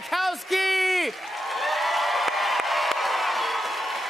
Gronkowski!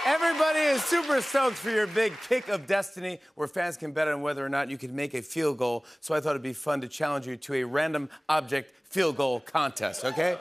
Everybody is super stoked for your big kick of destiny, where fans can bet on whether or not you can make a field goal. So I thought it'd be fun to challenge you to a random object field goal contest, okay?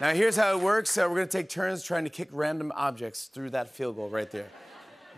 Now, here's how it works. Uh, we're gonna take turns trying to kick random objects through that field goal right there.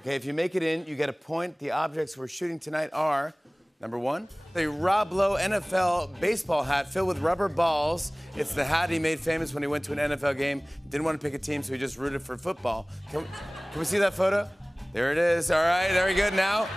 Okay, if you make it in, you get a point. The objects we're shooting tonight are number one, the Rob Lowe NFL baseball hat filled with rubber balls. It's the hat he made famous when he went to an NFL game. Didn't want to pick a team, so he just rooted for football. Can we, can we see that photo? There it is. All right, very good. Now,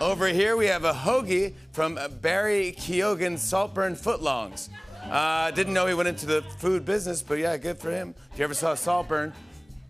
over here we have a hoagie from Barry Keoghan's Saltburn Footlongs. Uh, didn't know he went into the food business, but yeah, good for him. If you ever saw Saltburn,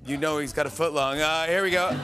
you know he's got a footlong. Uh, here we go.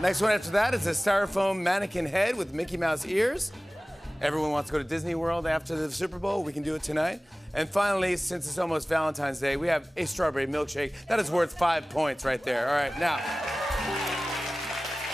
Next one after that is a styrofoam mannequin head with Mickey Mouse ears. Everyone wants to go to Disney World after the Super Bowl. We can do it tonight. And finally, since it's almost Valentine's Day, we have a strawberry milkshake. That is worth five points right there. All right, now,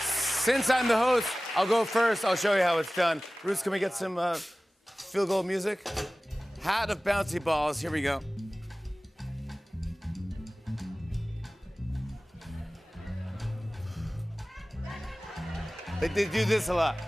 since I'm the host, I'll go first. I'll show you how it's done. Bruce, can we get some uh, field goal music? Hat of bouncy balls. Here we go. They, they do this a lot.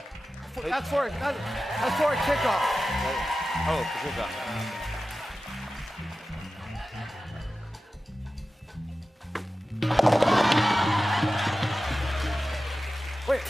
That's for that, that's for a kickoff. Oh, the kickoff. Wait,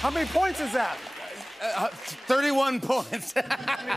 how many points is that? Uh, 31 points. A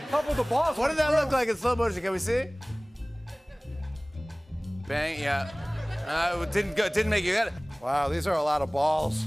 couple of the balls. what did that look like in slow motion? Can we see? Bang, yeah. Uh, it didn't go, didn't make you get it. Wow, these are a lot of balls.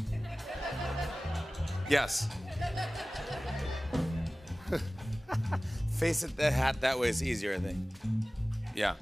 Yes. Face it, the hat that way is easier, I think. Yeah.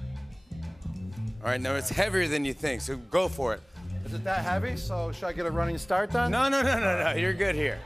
All right, no, it's heavier than you think, so go for it. Is it that heavy? So should I get a running start then? No, no, no, no, no, you're good here.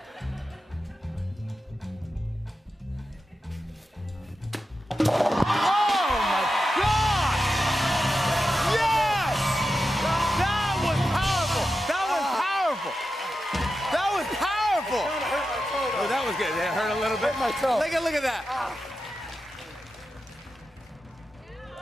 Hurt a little bit. Hurt my toe. Look at look at that.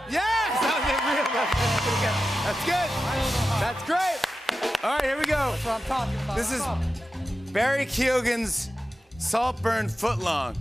Yes! That was. Real- That's good. That's great. All right, here we go. That's what I'm talking about. This is Barry Keoghan's Saltburn Footlong.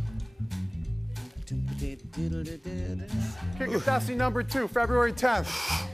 Kick of Destiny number two, February 10th.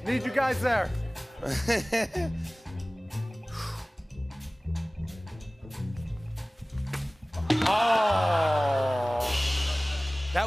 Need you guys there.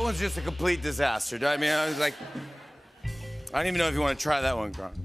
one's just a complete disaster. I mean, I was like, I don't even know if you want to try that one, Gronk.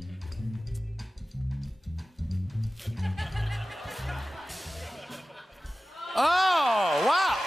Oh, wow.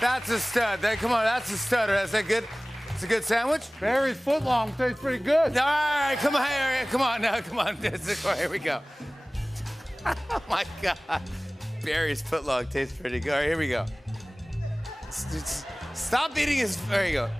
That's a stud. That, come on, that's a stutter. That's a good, it's a good sandwich. Barry's footlong tastes pretty good. All right, come on, here, come on now, come on. This is- Here we go. oh my God. Barry's footlong tastes pretty good. All right, here we go. Stop eating his. There you go.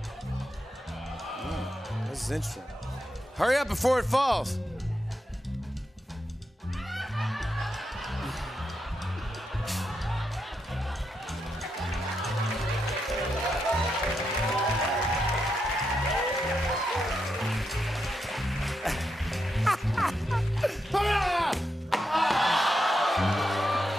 Mm, this is interesting. Hurry up before it falls.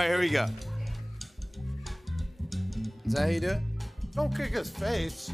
Right, here we go. Is that how you do it? Don't kick his face.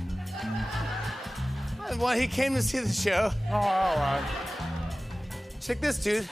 Well, he came to see the show. Oh, all right. Check this, dude.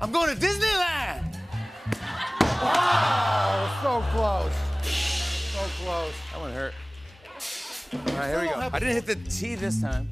I'm going to Disneyland. Oh, so close. So close. That one hurt. All right, here we go. I didn't hit the T this time.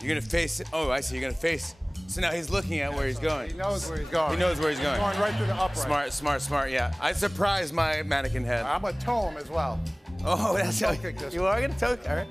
You're gonna face it. Oh, I see. You're gonna face. So now he's looking at where he's going. He knows where he's going. He knows where he's going. Going right through the upright. Smart, smart, smart. Yeah. I surprised my mannequin head. I'm gonna toe him as well. Oh, that's how this you are gonna toe. All right.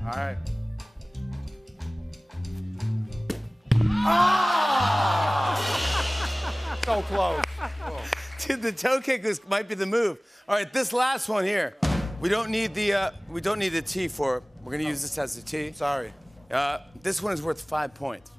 All right. Ah! so close. Dude, the toe kick might be the move. All right, this last one here. We don't need the uh, we don't need the T for it. We're gonna use this as a T. Sorry. Uh, this one is worth five points.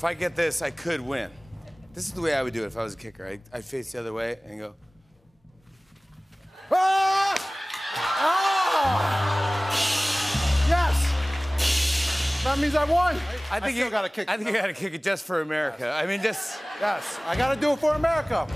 If I get this, I could win. This is the way I would do it if I was a kicker. I, I face the other way and go. Ah! Ah! Yes. That means I won. I think still you got to kick. I think you got to kick it just for America. I mean, just. Yes, I got to do it for America.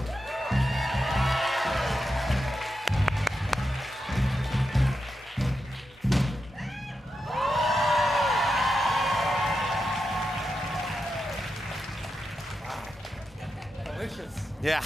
Yeah.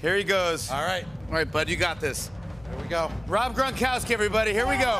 Here he goes. All right, All right, bud, you got this. here we go. Rob Gronkowski, everybody. Here we go.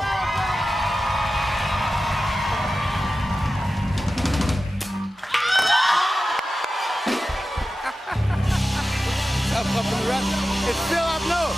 up, up in the rafters. It's still up, no.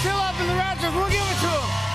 Still up in the rafters. We'll give it to him.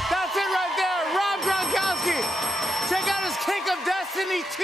Check out his Kick of Destiny 2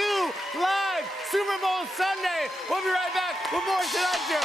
live Super Bowl Sunday. We'll be right back with more Should I Do.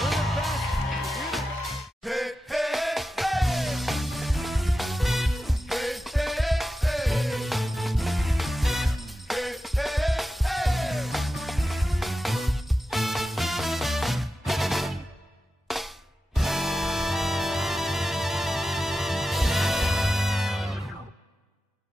We're the best. We're the